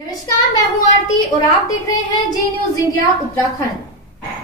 नमस्कार, मैं हूँ आरती और आप देख रहे हैं जे न्यूज़ इंडिया उत्तराखंड।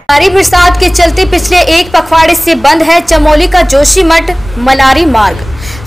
भारी बरसात के चलते पिछले एक पखवाड़े से बंद है चमोली का जोशी मठ मलारी मार्ग।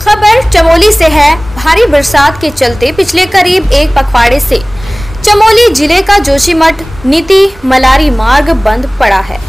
खबर चमोली से है, भारी बरसात के चलते पिछले करीब एक पखवाड़े से। चमोली ज़िले का जोशीमठ नीति, मलारी मार्ग बंद पड़ा है।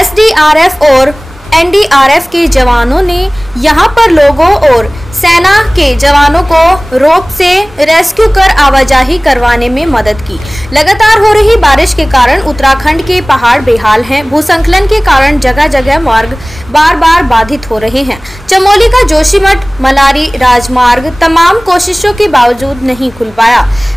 एसडीआरएफ और एनडीआरएफ के जवानों ने यहाँ पर लोगों और सेना के जवानों को रोप से रेस्क्यू कर आवाजाही करवाने में मदद की। लगातार हो रही बारिश के कारण उत्तराखंड के पहाड़ बेहाल हैं। भूसंकलन के कारण जगह जगह मार्ग बार बार बाधित हो रहे हैं। चमोली का जोशीमठ मलारी राजमार्ग तमाम कोशिशों के बावजूद नहीं खुल पाया।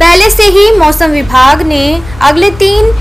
पहले से ही मौसम विभाग ने अगले तीन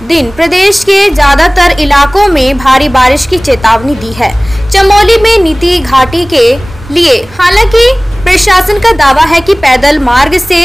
दिन प्रदेश के ज़्यादातर इलाकों में भारी बारिश की चेतावनी दी है। चमोली में नीति घाटी के लिए हालाँकि प्रशासन का दावा है कि पैदल मार्ग से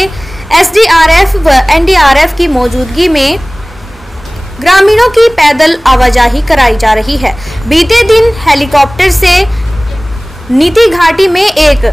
एसडीआरएफ व एनडीआरएफ की मौजूदगी में ग्रामीणों की पैदल आवाजाही कराई जा रही है। बीते दिन हेलीकॉप्टर से नीति घाटी में एक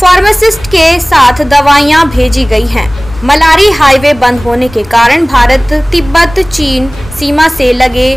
फार्मासिस्ट के साथ दवाइयाँ भेजी गई हैं। मलारी हाईवे बंद होने के कारण भारत, तिब्बत, चीन सीमा से लगे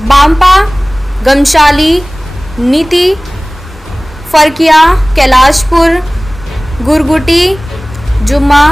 बाम्पा गमशाली, नीति, फरकिया, कैलाशपुर, गुरगुटी, जुम्मा,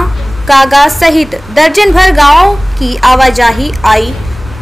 कागा सहित दर्जन भर गाँवों की आवाजाही आई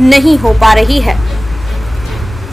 नहीं हो पा रही है।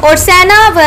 और सेना व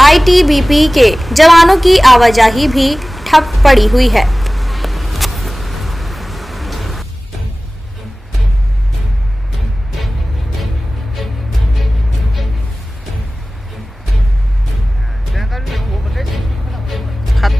आईटीबीपी के जवानों की आवाजाही भी ठप पड़ी हुई है।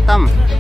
खत्म